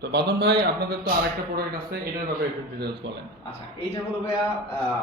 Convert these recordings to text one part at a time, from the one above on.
তো বাদন ভাই আপনাদের তো আরেকটা প্রোডাক্ট আছে এটার ব্যাপারে একটু ডিটেইলস বলেন। আচ্ছা এইটা হলো ভাইয়া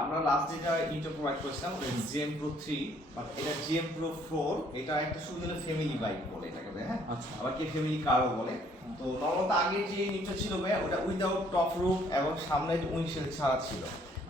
আমরা লাস্ট যেটা ইন্টার প্রোভাইড করেছিলাম ওটা জিএম প্রো থ্রি বাট এটা জিএম প্রো ফোর এটা একটা হলো ফ্যামিলি বাইক বলে এটাকে হ্যাঁ? আচ্ছা। আবার কে ফ্যামিলি কারও বলে। তো নর্মালত আগে যে ইউনিটটা ছিল ভাইয়া ওটা উইদাউট টপ রুফ এবং সামনে যে উইন্ডশিল্ড ছাড়া ছিল।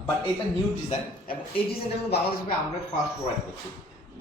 বাট এটা নিউ ডিজাইন এবং এই ডিজাইনটা কিন্তু বাংলাদেশে আমরা ফার্স্ট প্রোভাইড করছি।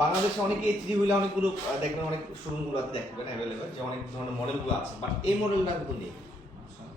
বাংলাদেশে অনেকে এই থ্রি হুইলে অনেকগুলো দেখবেন অনেক শোরুমগুলো দেখবেন অ্যাভেলেবেল যে অনেক ধরনের মডেলগুলো আছে বাট এই মডেলটা কিন্তু নেই।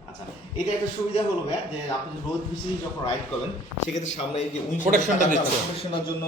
আচ্ছা এটা একটা সুবিধা হলো ভাইয়া যে আপনি রোদ বৃষ্টি যখন রাইড করবেন সেক্ষেত্রে সামনে এই যে Protection-টা দিচ্ছে। প্রোটেকশনের জন্য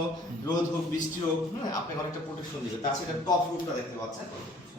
রোদ হোক বৃষ্টি হোক হ্যাঁ আপনাকে অনেকটা প্রোটেকশন দিবে তাছাড়া টপ রুটটা দেখতে পাচ্ছেন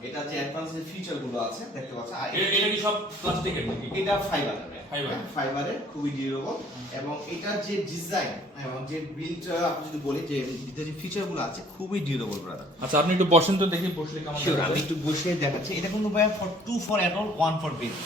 এটা যে অ্যাডভান্স যে ফিচারগুলো আছে দেখতে পাচ্ছেন এটা কি সব প্লাস্টিকের নাকি? এটা ফাইবারের Fiber? ফাইবারের খুবই ডিউরেবল এবং এটার যে ডিজাইন এবং যে বিল্ড আপনি যদি বলি যে এটার যে ফিচারগুলো আছে খুবই ডিউরেবল ব্রাদার আচ্ছা আপনি একটু বসেন তো দেখি বসলে কেমন আমি একটু বসে দেখাচ্ছি। এটা কিন্তু ভাইয়া for two for adult one for baby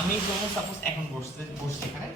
আমি যেমন সাপোজ এখন বসতে বসছি এখানে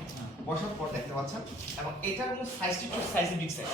বসার পর দেখতে পাচ্ছেন এবং এটা কিন্তু সাইজটা একটু সাইজ বিগ সাইজ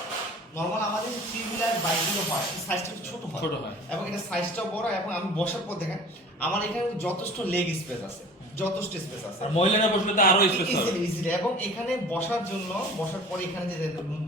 নর্মাল আমাদের থ্রি হুইলার বাইকগুলো হয় সাইজটা একটু ছোট হয় ছোট হয়। এবং এটা সাইজটা বড় এবং আমি বসার পর দেখেন আমার এখানে যথেষ্ট লেগ স্পেস আছে যথেষ্ট স্পেস আছে মহিলারা বসলে তো আরও স্পেস হবে। এবং এখানে বসার জন্য বসার পরে এখানে যে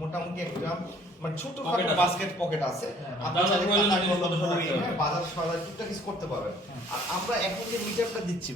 মোটামুটি একটা মানে ছোট আছে। বাস্কেট পকেট আছে হ্যাঁ, বাজার। হ্যাঁ, বাজার টুকটাক কিছু করতে পারবেন আর আমরা এখন যে মিটারটা দিচ্ছি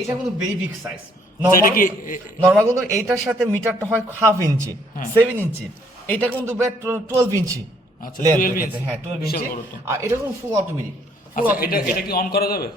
এটা কিন্তু ভেরি বিগ সাইজ আচ্ছা, নর্মাল কিন্তু এইটার সাথে মিটারটা হয় হাফ ইঞ্চি হ্যাঁ। সেভেন ইঞ্চি এটা কিন্তু ভাই টুয়েলভ ইঞ্চি আচ্ছা, 12 ইঞ্চি। হ্যাঁ টুয়েলভ ইঞ্চি। আর এটা কিন্তু ফুল অটোমেটিক আচ্ছা এটা এটা কি অন করা যাবে?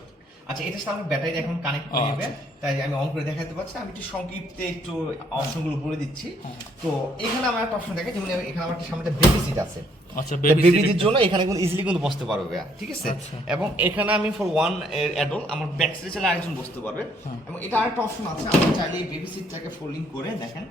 আচ্ছা এটার সাথে ব্যাটারি এখন কানেক্ট করে নেবে আচ্ছা। তাই আমি অন করে দেখাতে পাচ্ছি আমি একটু সংক্ষিপ্তে একটু অপশনগুলো বলে দিচ্ছি। হ্যাঁ। তো এখানে আমার একটা অপশন দেখে যেমন এখানে আমার একটা সামনে বেবি সিট আছে। আচ্ছা বেবিদের জন্য এখানে কিন্তু ইজিলি কিন্তু বসতে পারবে ঠিক আছে? আচ্ছা। এবং এখানে আমি ফর ওয়ান অ্যাডল্ট আমার ব্যাক সাইডে চাইলে আরেকজন বসতে পারবে। হ্যাঁ। এবং এটা আরেকটা অপশন আছে আপনি চাইলে এই বেবি সিটটাকে ফোল্ডিং করে দেখেন।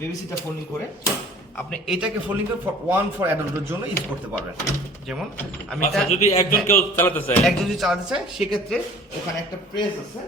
বেবি সিটটা ফোল্ডিং করে আপনি এটাকে ফোল্ডিং করে ওয়ান ফর অ্যাডল্টের জন্য ইউজ করতে পারবেন যেমন আমি আচ্ছা এটা- যদি একজন হ্যাঁ। কেউ চালাতে চায় একজন যদি চালাতে চায় সেক্ষেত্রে ওখানে একটা প্রেস আছে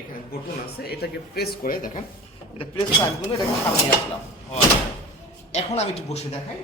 এখানে বটন আছে এটাকে প্রেস করে দেখেন এটা প্রেস করে আমি কিন্তু এটাকে সামনে আসলাম। এখন আমি একটু বসে দেখাই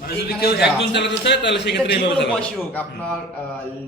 মানে যদি কেউ যা একজন চালাতে চায় তাহলে সেক্ষেত্রে এটা এইভাবে যেকোনো চালাবে হোক আপনার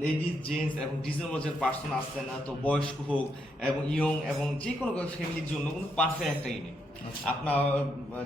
লেডিস জেন্টস এবং ডিজেবল পার্সন আসছে না তো বয়স্ক হোক এবং ইয়ং এবং যে কোনো ফ্যামিলির জন্য কিন্তু পারফেক্ট একটা ইউনিট। আপনার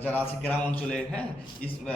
যারা আছে গ্রাম অঞ্চলে হ্যাঁ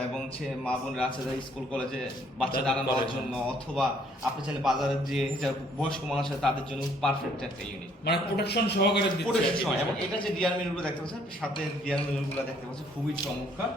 এবং সে মা বোনরা আছে যারা স্কুল কলেজে বাচ্চা দাঁড়ানোর জন্য অথবা আপনি চাইলে বাজারে যে যারা বয়স্ক মানুষ আছে তাদের জন্য পারফেক্ট একটা ইউনিট মানে প্রোটেকশন সহকারে প্রোটেকশন এবং এটা যে ডিয়ার মেনুগুলো দেখতে পাচ্ছেন সাথে ডিয়ার মেনুগুলো দেখতে পাচ্ছেন খুবই চমৎকার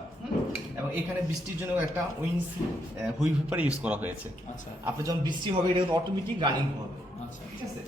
এবং এখানে বৃষ্টির জন্য একটা উইন্স হুই হুইপার ইউজ করা হয়েছে। আচ্ছা। আপনি যখন বৃষ্টি হবে এটা অটোমেটিক রানিং হবে। আচ্ছা। ঠিক আছে?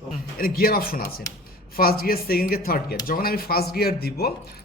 তো এটা গিয়ার অপশন আছে। First gear second gear third gear যখন আমি ফার্স্ট গিয়ার দিব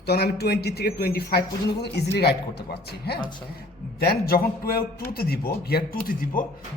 তখন আমি টোয়েন্টি থেকে টোয়েন্টি ফাইভ পর্যন্ত কিন্তু ইজিলি রাইড করতে পারছি হ্যাঁ? আচ্ছা। দেন যখন টুয়েলভ টুতে দিব গিয়ার টুতে দিব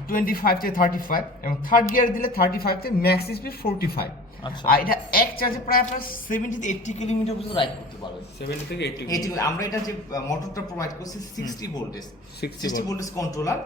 টোয়েন্টি ফাইভ থেকে থার্টি ফাইভ এবং থার্ড গিয়ার দিলে থার্টি ফাইভ থেকে ম্যাক্স স্পিড ফোরটি ফাইভ আচ্ছা। আর এটা এক চার্জে প্রায় আপনার সেভেন্টি থেকে এইটটি কিলোমিটার পর্যন্ত রাইড করতে পারবেন। 70 থেকে 80 এইটি আমরা এটা যে মোটরটা প্রোভাইড করছি sixty voltage sixty voltage controller.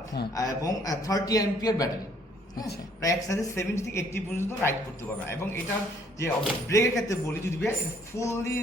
এবং থার্টি অ্যাম্পিয়ার ব্যাটারি আচ্ছা। প্রায় এক সাথে সেভেন্টি থেকে এইটটি পর্যন্ত রাইড করতে পারবে। এবং এটার যে ব্রেকের ক্ষেত্রে বলি যদি ফুললি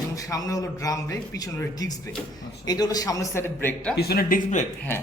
যেমন সামনে হলো ড্রাম ব্রেক পিছনে হলো ডিস্ক ব্রেক আচ্ছা। এটা হলো সামনের সাইডের ব্রেকটা পিছনে ডিস্ক ব্রেক হ্যাঁ।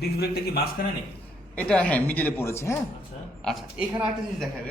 ডিস্ক ব্রেকটা কি মাঝখানে নেই? এটা হ্যাঁ মিডলে পড়েছে হ্যাঁ? আচ্ছা। আচ্ছা এখানে আরেকটা জিনিস দেখাবে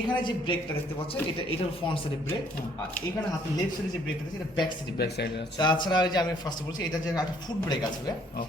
এখানে যে ব্রেকটা দেখতে পাচ্ছেন এটা এটা ফ্রন্ট সাইডের ব্রেক আর এখানে হাতে লেফট সাইডে যে ব্রেকটা আছে এটা ব্যাক সাইডে ব্যাক সাইডে আছে তাছাড়া যে আমি ফার্স্টে বলছি এটা যে একটা ফুড ব্রেক আছে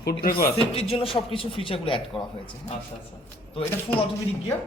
ফুড ব্রেকও আছে। সেফটির জন্য সবকিছু ফিচারগুলো অ্যাড করা হয়েছে হ্যাঁ? আচ্ছা আচ্ছা। তো এটা ফুল অটোমেটিক গিয়ার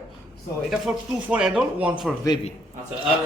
সো এটা for two for adult one for baby আচ্ছা আর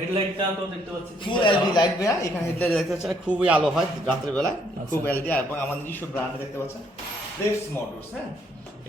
হেডলাইটটা তো দেখতে পাচ্ছি ফুল এলইডি লাইট দেয়া এখানে হেডলাইট দেখতে পাচ্ছেন খুবই আলো হয় রাতের বেলায় আচ্ছা। খুব এলইডি এবং আমাদের নিজস্ব ব্র্যান্ড দেখতে পাচ্ছেন। ফ্লেক্স মোটরস হ্যাঁ?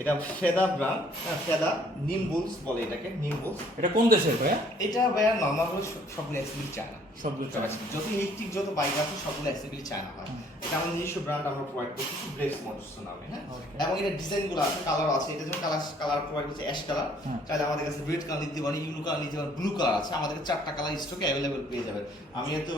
এটা ফেদা ব্র্যান্ড হ্যাঁ ফেদা নিমবুলস বলে এটাকে নিমবুলস। এটা কোন দেশের ভাইয়া? এটা ভাইয়া নর্মাল সবগুলো অ্যাক্সেসরি চায় না সবগুলো যত ইলেকট্রিক যত বাইক আছে সবগুলো অ্যাক্সেসরি চায় না হয় এটা আমাদের নিজস্ব ব্র্যান্ড আমরা প্রোভাইড করছি ব্রেক্স মোটরস নামে হ্যাঁ। এবং এটা ডিজাইনগুলো আছে কালার আছে। এটা যেমন কালার কালার প্রোভাইড করছে অ্যাশ কালার। চাইলে আমাদের কাছে রেড কালার নিতে পারেন ইউলো কালার নিতে পারেন ব্লু কালার আছে। আমাদের কাছে চারটা কালার স্টকে অ্যাভেলেবেল পেয়ে যাবেন। আমি এত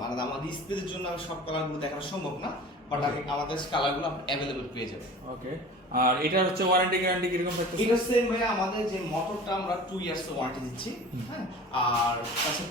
মানে আমাদের স্পেসের জন্য আমি সব কালারগুলো দেখানো সম্ভব না। বাট আমি আমাদের কালারগুলো আপনি অ্যাভেলেবেল পেয়ে যাবেন ওকে আর এটার হচ্ছে ওয়ারেন্টি গ্যারান্টি কীরকম এটা সেম ভাই আমাদের যে মোটরটা আমরা টু ইয়ার্স ওয়ারেন্টি দিচ্ছি হ্যাঁ? আর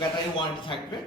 ব্যাটারি ওয়ারেন্টি থাকবে।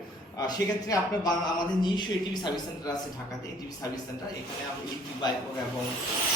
সেক্ষেত্রে আপনার আমাদের নিজস্ব এটিভি সার্ভিস সেন্টার আছে ঢাকাতে এটিভি সার্ভিস সেন্টার এখানে ইলেকট্রিক বাইক এবং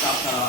তাছাড়া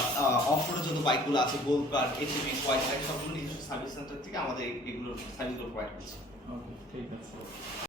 যত বাইকগুলো আছে gold car ATV white bike সবগুলো নিজস্ব সার্ভিস সেন্টার থেকে আমাদের এগুলো সার্ভিসগুলো প্রোভাইড করছে। ওকে ঠিক আছে।